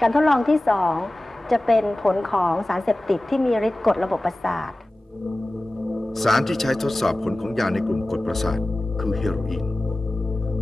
การทดลองที่ 2 จะเป็นผลของสารเสพติดที่มีฤทธิ์กดระบบประสาท สารที่ใช้ทดสอบผลของยาในกลุ่มกดประสาทคือเฮโรอีน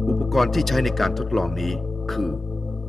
อุปกรณ์ที่ใช้ในการทดลองนี้คือ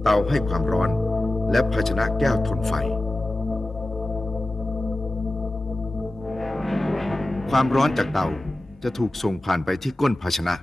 เตาให้ความร้อน และภาชนะแก้วทนไฟ ความร้อนจากเตาจะถูกส่งผ่านไปที่ก้นภาชนะ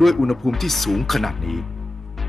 ด้วยอุณหภูมิที่สูงขนาดนี้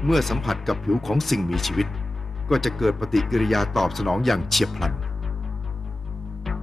เมื่อสัมผัสกับผิวของสิ่งมีชีวิต ก็จะเกิดปฏิกิริยาตอบสนองอย่างเฉียบพลัน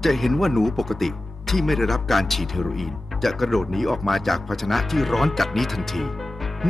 จะเห็นว่าหนูปกติที่ไม่ได้รับการฉีดเฮโรอีน จะกระโดดหนีออกมาจากภาชนะที่ร้อนจัดนี้ทันที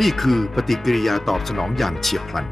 นี่คือปฏิกิริยาตอบสนองอย่างเฉียบพลัน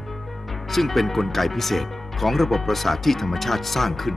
ซึ่งเป็นนกลไกพิเศษของระบบประสาทที่ธรรมชาติสร้างขึ้น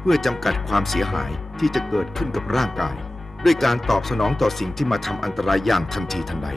เพื่อจำกัดความเสียหายที่จะเกิดขึ้นกับร่างกาย ด้วยการตอบสนองต่อสิ่งที่มาทำอันตรายอย่างทันทีทันใด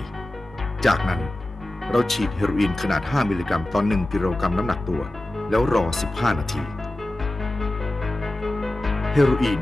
จากนั้นเราฉีดเฮโรอีนขนาด 5 มิลลิกรัมต่อ1กิโลกรัมน้ำหนักตัว แล้วรอ 15 นาที เฮโรอีน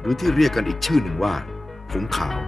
หรือที่เรียกกันอีกชื่อหนึ่งว่า ผงขาว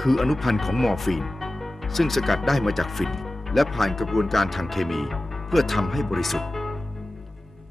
คืออนุพันธ์ของมอร์ฟีน ซึ่งสกัดได้มาจากฝิ่นและผ่านกระบวนการทางเคมี เพื่อทำให้บริสุทธิ์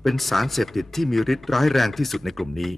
เป็นสารเสพติดที่มีฤทธิ์ร้ายแรงที่สุดในกลุ่มนี้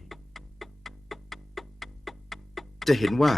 จะเห็นว่า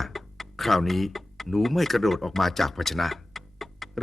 คราวนี้หนูไม่กระโดดออกมาจากภาชนะ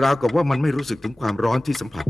ราวกับว่ามันไม่รู้สึกถึงความร้อนที่สัมผัส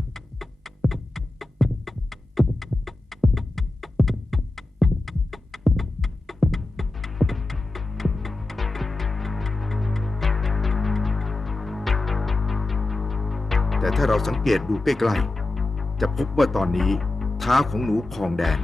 แต่ถ้าเราสังเกตดูใกล้ๆ จะพบว่าตอนนี้เท้าของหนูพองแดง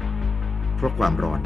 เพราะความร้อน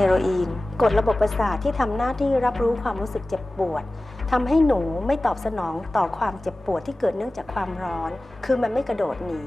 ฮโรอีนกดระบบประสาทที่ทำหน้าที่รับรู้ความรู้สึกเจ็บปวดทำให้หนูไม่ตอบสนองต่อความเจ็บปวดที่เกิดเนื่องจากความร้อน คือมันไม่กระโดดหนี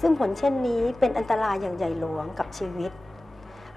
ซึ่งผลเช่นนี้เป็นอันตรายอย่างใหญ่หลวงกับชีวิต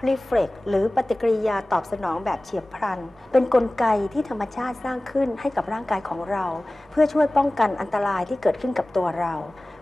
รีเฟล็กหรือปฏิกิริยาตอบสนองแบบเฉียบพลัน เป็นนกลไกที่ธรรมชาติสร้างขึ้นให้กับร่างกายของเรา เพื่อช่วยป้องกันอันตรายที่เกิดขึ้นกับตัวเรา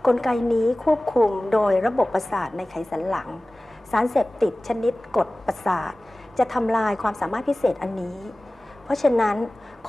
กลไกนี้ควบคุมโดยระบบประสาทในไขสันหลัง สารเสพติดชนิดกดประสาท จะทำลายความสามารถพิเศษอันนี้ เพราะฉะนั้น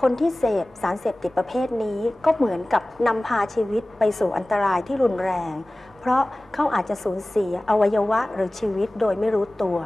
คนที่เสพสารเสพติดประเภทนี้ก็เหมือนกับนำพาชีวิตไปสู่อันตรายที่รุนแรง เพราะเขาอาจจะสูญเสียอวัยวะหรือชีวิตโดยไม่รู้ตัว